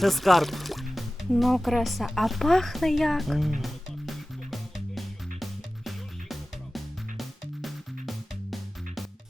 Це скарб. Ну, краса, а пахне як?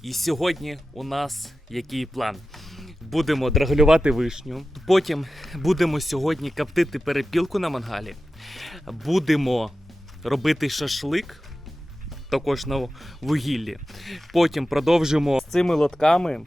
І сьогодні у нас який план? Будемо драгалювати вишню. Потім будемо сьогодні коптити перепілку на мангалі. Будемо робити шашлик також на вугіллі. Потім продовжимо з цими лотками.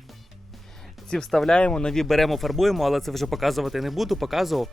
Ці вставляємо, нові беремо, фарбуємо, але це вже показувати не буду, показував.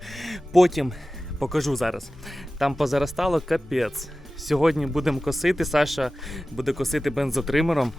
Потім покажу зараз. Там позаростало капець. Сьогодні будемо косити. Саша буде косити бензотримером.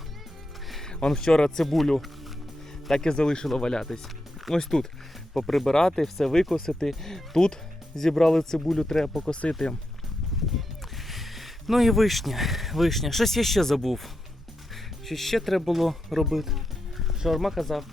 Он вчора цибулю так і залишило валятись. Ось тут поприбирати, все викосити. Тут зібрали цибулю, треба покосити. Ну і вишня. Вишня. Щось я ще забув. Що ще треба було робити? Що казав?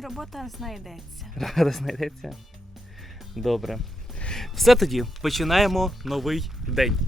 Робота знайдеться. Рада знайдеться. Добре. Все тоді починаємо новий день.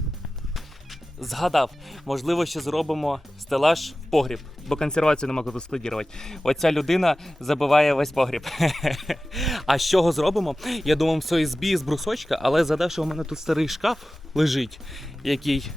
Згадав, можливо, ще зробимо стелаж в погріб, бо консервацію нема куди складірувати. Оця людина забиває весь погріб. А з чого зробимо? Я думав, з ОСБ з брусочка, але згадав, що у мене тут старий шкаф лежить, який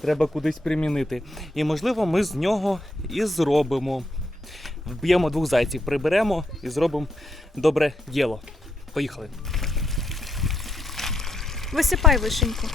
треба кудись примінити. І можливо, ми з нього і зробимо. Вб'ємо двох зайців, приберемо і зробимо добре діло. Поїхали. Висипай вишеньку.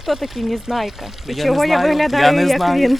Хто такий Незнайка? І Я чого не я знаю. виглядаю Я не як знаю. він?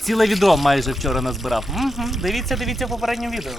Ціле відро майже вчора назбирав. Угу. Дивіться, дивіться в попередньому відео.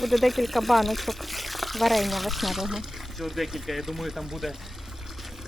Буде декілька баночок варення вишневого. Цього декілька, я думаю, там буде.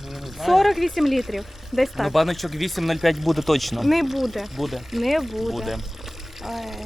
ну, не знаю. 48 літрів. Десь Ну, так. баночок 8,05 буде точно. Не буде. Буде. Не буде. Буде. Ой.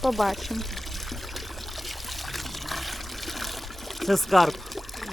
Побачимо. Це скарб.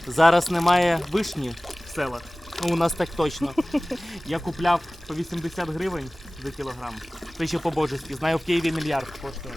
Зараз немає вишні в селах. Ну, у нас так точно. Я купляв по 80 гривень за кілограм. Це ще по-божески. Знаю, в Києві мільярд коштує.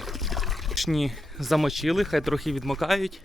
Вишні замочили, хай трохи відмокають.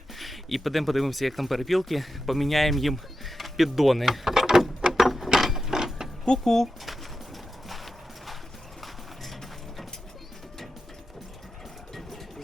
І підемо подивимося, як там перепілки. Поміняємо їм піддони. Ку-ку.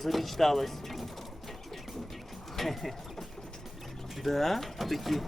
Замечталась. Да? Такі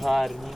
гарні.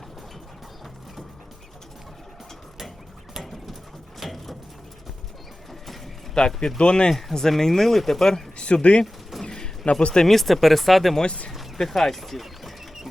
Так, піддони замінили. Тепер сюди на пусте місце пересадимо ось.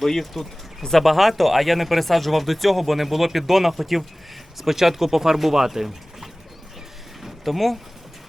Бо їх тут забагато, а я не пересаджував до цього, бо не було піддона, хотів спочатку пофарбувати. Тому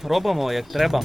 робимо як треба.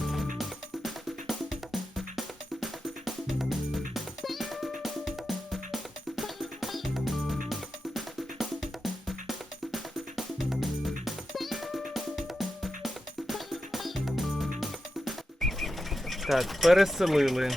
Так, переселили.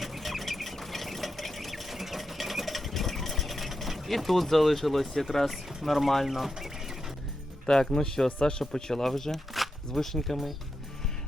І тут залишилось якраз нормально. Так, ну що, Саша почала вже з вишеньками.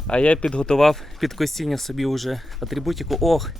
А я підготував під косіння собі вже атрибутику. Ох,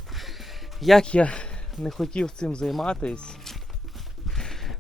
як я не хотів цим займатись.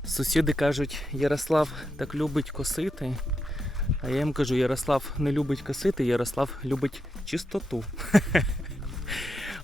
Сусіди кажуть, Ярослав так любить косити. А я їм кажу, Ярослав не любить косити, Ярослав любить чистоту.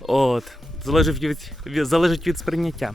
От. Залежить від, залежить від сприйняття.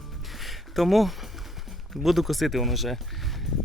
Тому буду косити, він вже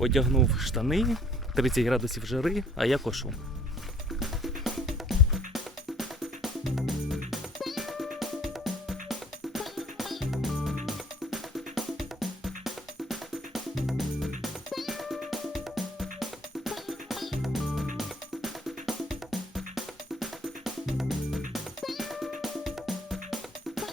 одягнув штани, 30 градусів жари, а я кошу.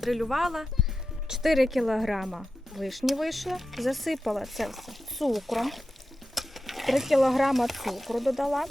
Трилювала 4 кілограма вишні вийшло, засипала це все цукром. 3 кілограма цукру додала.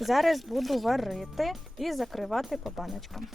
Зараз буду варити і закривати по баночкам.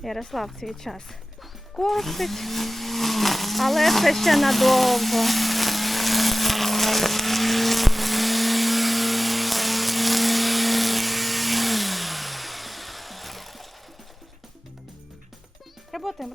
Ярослав цей час косить, але це ще надовго.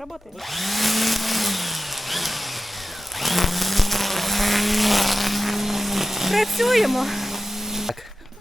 Работаємо. Працюємо.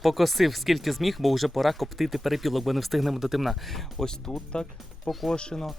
Покосив скільки зміг, бо вже пора коптити перепілок, бо не встигнемо до темна. Ось тут так покошено,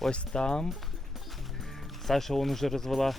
ось там. Саша вон уже розвела,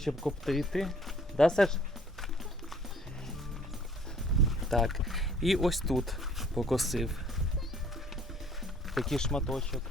щоб коптити. Да, Саш? Так. І ось тут покосив. Такий шматочок.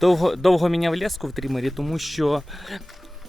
Довго, довго міняв леску в трімері, тому що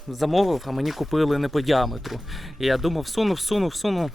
замовив, а мені купили не по діаметру. І я думав, всунув, всунув, всунув.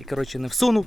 І коротше не всунув.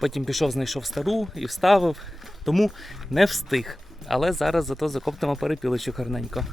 Потім пішов, знайшов стару і вставив. Тому не встиг. Але зараз зато закоптимо перепілочок гарненько.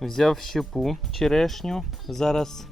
Взяв щепу черешню. Зараз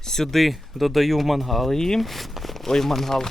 сюди додаю мангал її. Ой, мангал.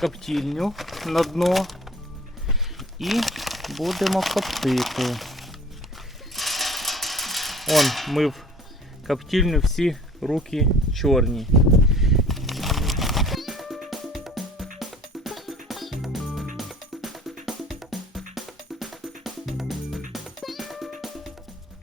Коптільню на дно. І будемо коптити. Он мив коптільню, всі руки чорні.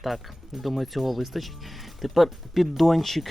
Так, думаю, цього вистачить. Тепер піддончик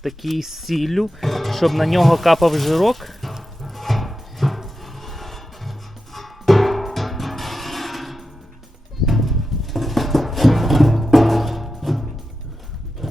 такий сіллю, щоб на нього капав жирок.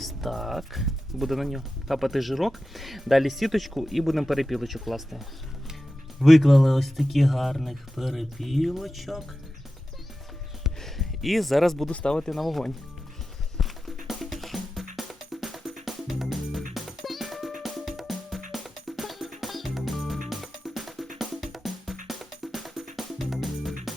Ось так. Буде на нього капати жирок. Далі сіточку і будемо перепілочок класти. Виклали ось такі гарних перепілочок. І зараз буду ставити на вогонь.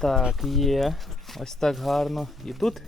Так, є. Ось так гарно. І тут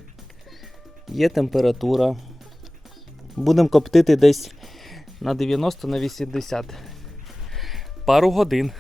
є температура. Будемо коптити десь на 90 на 80. Пару годин.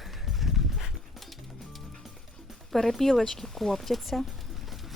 Перепілочки коптяться.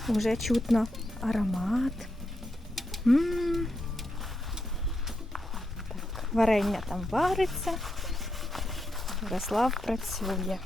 Уже чутно аромат. м Так, варення там вариться. Ярослав працює.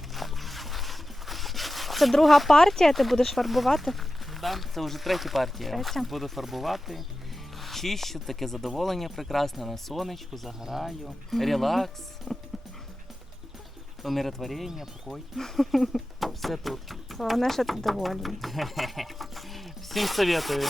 Це друга партія, ти будеш фарбувати. Да, це вже третя партія. Третя. Буду фарбувати. Чищу, таке задоволення прекрасне на сонечку, загораю, релакс, умиротворення, покой. Все тут. Головне, що ти довольний. Всім советую.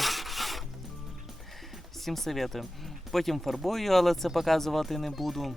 Всім советую. Потім фарбую, але це показувати не буду.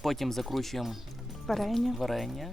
Потім закручуємо Варення. варення,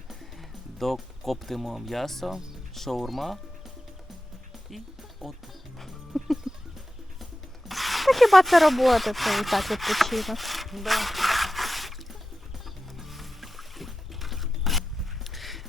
докоптимо м'ясо, шаурма і от. Та хіба це робота, це і так відпочинок. Да.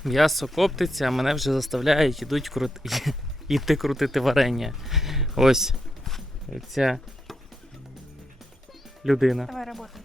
М'ясо коптиться, а мене вже заставляють ідуть крут... іти крутити варення. Ось ця людина. Давай роботи.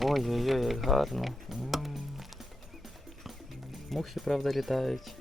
Ой-ой-ой, гарно. Мухи, правда, літають.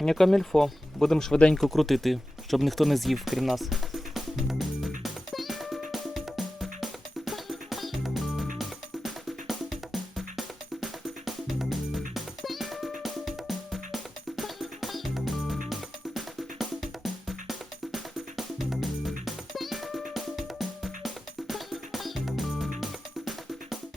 Не камільфо. Будемо швиденько крутити, щоб ніхто не з'їв, крім нас.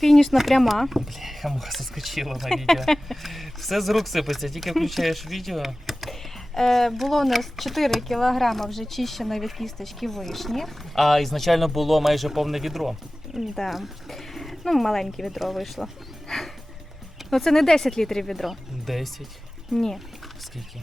Фінішна пряма. Я муха соскочила на відео. Все з рук сипеться, тільки включаєш відео. Е, було у нас 4 кілограма вже чищеної від кісточки вишні. А ізначально було майже повне відро. Да. Ну, маленьке відро вийшло. Ну, це не 10 літрів відро. 10. Ні. Скільки?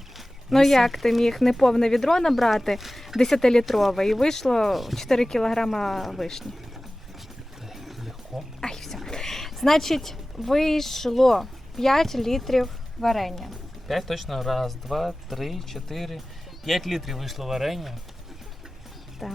Ну Вісім? як ти міг не повне відро набрати 10-літрове і вийшло 4 кілограма вишні. Легко. Ай, все. Значить, вийшло 5 літрів варення. 5 точно. Раз, два, три, чотири. 5 літрів вийшло варення. Так.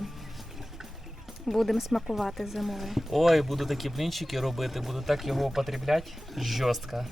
Будемо смакувати зимою. Ой, буду такі блінчики робити, буду так його употребляти. Жорстко.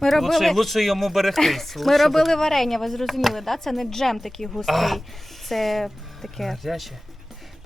Ми Лучше, робили, лучше йому берегтись. ми лучше робили варення, ви зрозуміли, да? це не джем такий густий. А. Це таке Гаряче.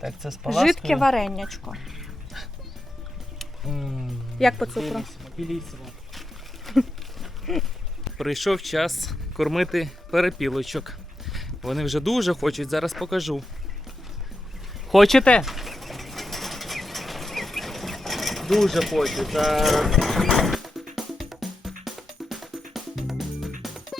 Так, це з паласкою. жидке варенячко. Як по цукру? Білісимо. Прийшов час кормити перепілочок. Вони вже дуже хочуть, зараз покажу. Хочете? Дуже хочуть. Зараз.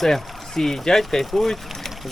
Все, всі їдять, кайфують.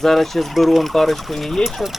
Зараз ще зберу он парочку яєчок.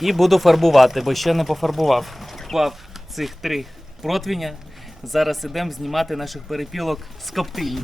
І буду фарбувати, бо ще не пофарбував. Фарбував цих три противня. Зараз ідемо знімати наших перепілок з коптильні.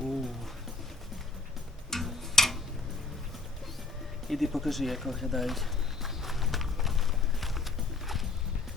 У. Іди покажи, як виглядають.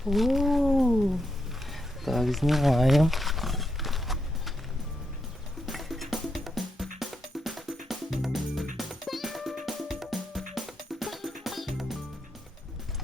У. Так, знімаємо.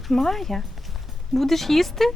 Майя, будеш їсти?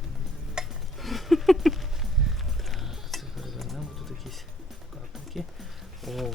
Це перевернемо, тут якісь капельки. О.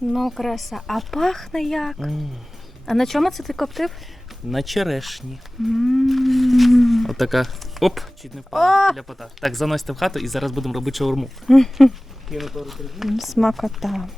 Ну, краса. А пахне як? А на чому це ти коптив? На черешні. М. Отака. Оп! Чуть не впала О! ляпота. Так, заносьте в хату і зараз будемо робити шаурму. Смакота.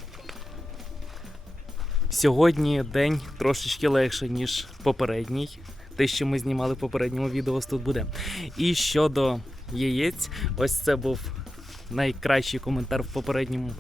Сьогодні день трошечки легше, ніж попередній. Те, що ми знімали в попередньому відео, ось тут буде. І щодо яєць, ось це був найкращий коментар в попередньому,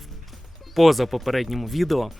поза попередньому відео.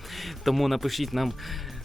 Тому напишіть нам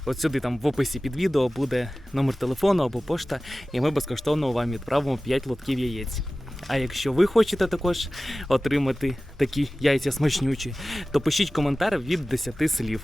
от сюди, там в описі під відео буде номер телефону або пошта, і ми безкоштовно вам відправимо 5 лотків яєць. А якщо ви хочете також отримати такі яйця смачнючі, то пишіть коментар від 10 слів.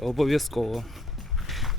Обов'язково.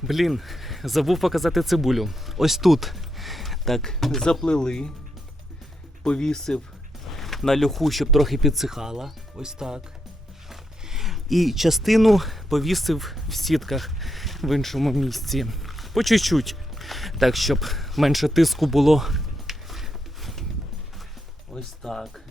Блін, забув показати цибулю. Ось тут. Так, заплели, повісив на люху, щоб трохи підсихала. Ось так. І частину повісив в сітках в іншому місці. По чуть-чуть. Так, щоб менше тиску було. Ось так.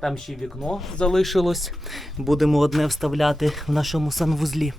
Там ще вікно залишилось. Будемо одне вставляти в нашому санвузлі.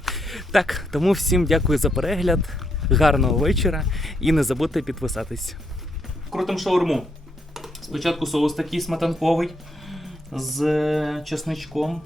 Так, тому всім дякую за перегляд. Гарного вечора і не забудьте підписатись. Крутим шаурму. Спочатку соус такий сметанковий з е, чесничком.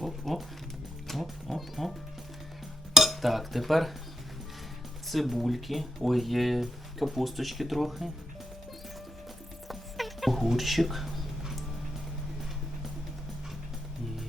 Оп-оп-оп. Оп-оп-оп. Так, тепер цибульки. Ой, е, капусточки трохи. Огурчик.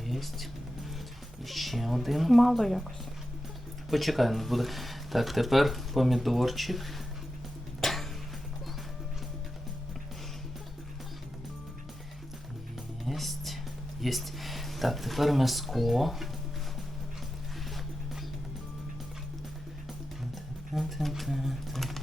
Єсть. Ще один. Мало якось. Почекай, не буде. Так, тепер помідорчик. Єсть. Єсть. Так, тепер м'яско.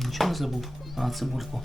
Нічого не забув. А, цибульку.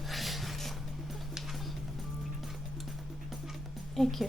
Які?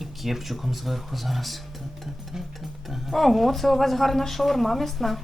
І кепчуком зверху зараз. Та-та-та-та-та. Ого, це у вас гарна шаурма м'ясна.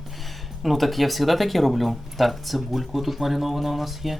Ну так я завжди таке роблю. Так, цибульку тут маринована у нас є.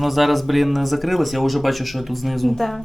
Воно зараз, блін, закрилось, я вже бачу, що тут знизу. Да.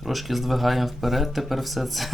Трошки здвигаємо вперед тепер все це.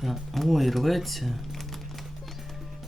Так. Ой, рветься.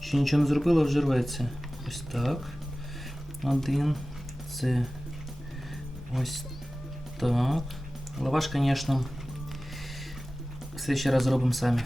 Ще нічого не зробила, вже рветься. Ось так. Один. Це ось так. Лаваш, звісно. Все ще раз зробимо самі.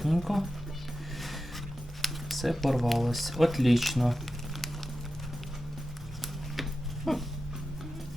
Плотненько. Все порвалось. Отлично.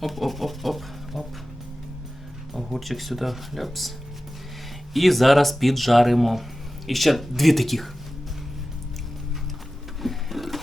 Оп-оп-оп-оп-оп. Огурчик сюди. Ляпс. І зараз піджаримо. І ще дві таких.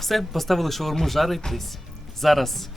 Все, поставили шаурму жаритись. Зараз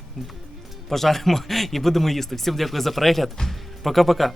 пожаримо і будемо їсти. Всім дякую за перегляд. Пока-пока.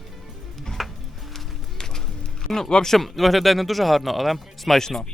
Ну, в общем, виглядає не дуже гарно, але смачно.